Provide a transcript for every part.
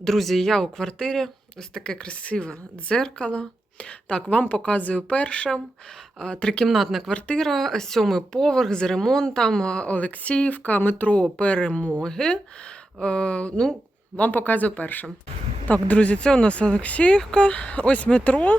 Друзі, я у квартирі. Ось таке красиве дзеркало. Так, вам показую перше. Е, Трикімнатна квартира, сьомий поверх з ремонтом, е, Олексіївка, метро Перемоги. Е, Ну, вам показую перше. Так, друзі, це у нас Олексіївка, ось метро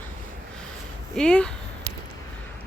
і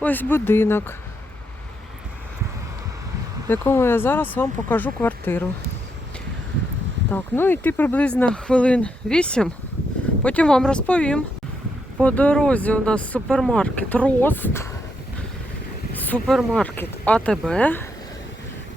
ось будинок, в якому я зараз вам покажу квартиру. Так, ну йти приблизно хвилин 8, потім вам розповім. По дорозі у нас супермаркет Рост, супермаркет АТБ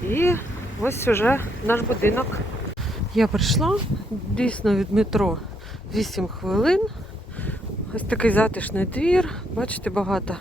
і ось уже наш будинок. Я прийшла дійсно від метро 8 хвилин. Ось такий затишний двір. Бачите, багато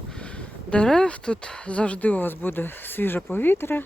дерев. Тут завжди у вас буде свіже повітря,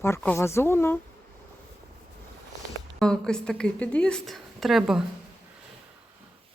паркова зона. Ось такий під'їзд. Треба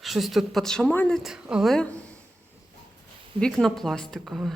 щось тут підшаманити, але вікна пластикові.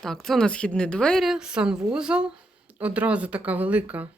Так, це у нас східні двері, санвузол. Одразу така велика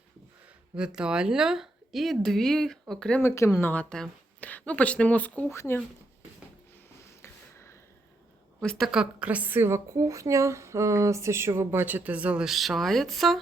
вітальня і дві окремі кімнати. Ну, почнемо з кухні. Ось така красива кухня. Е, Все, що ви бачите, залишається.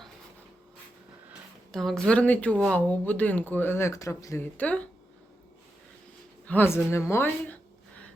Так, зверніть увагу, у будинку електроплити. Газу немає.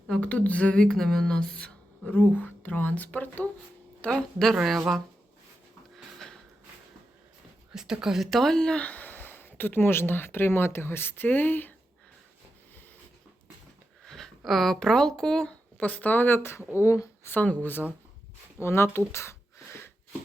Так, тут за вікнами у нас рух транспорту та дерева. Ось така вітальня. Тут можна приймати гостей. Е, Пралку поставлять у санвузол. Вона тут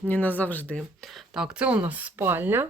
не назавжди. Так, це у нас спальня.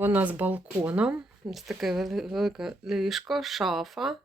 Вона з балконом. Ось таке велике ліжко, шафа.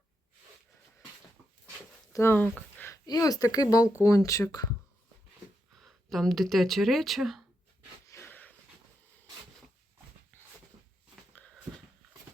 Так. І ось такий балкончик. Там дитячі речі.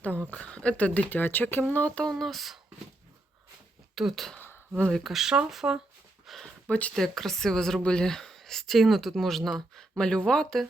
Так, це дитяча кімната у нас. Тут велика шафа. Бачите, як красиво зробили стіну. Тут можна малювати.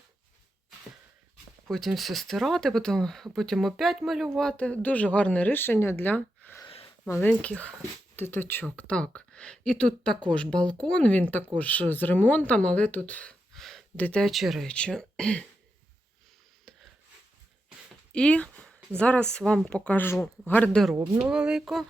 Потім все стирати, потім, потім опять малювати. Дуже гарне рішення для маленьких діточок. Так. І тут також балкон, він також з ремонтом, але тут дитячі речі. І зараз вам покажу гардеробну велику.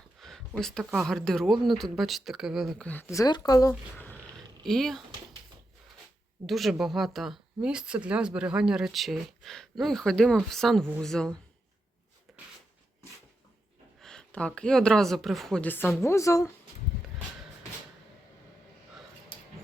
Ось така гардеробна. Тут, бачите, таке велике дзеркало. І дуже багато місця для зберігання речей. Ну і ходимо в санвузол. Так, і одразу при вході санвузол.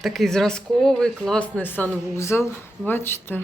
Такий зразковий, класний санвузол. Бачите?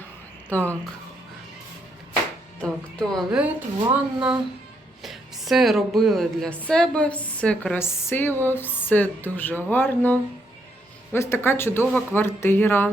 Так. Так, туалет, ванна. Все робили для себе, все красиво, все дуже гарно. Ось така чудова квартира.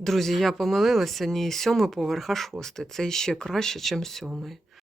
Друзі, я помилилася, ні сьомий поверх, а шостий. Це ще краще, ніж сьомий.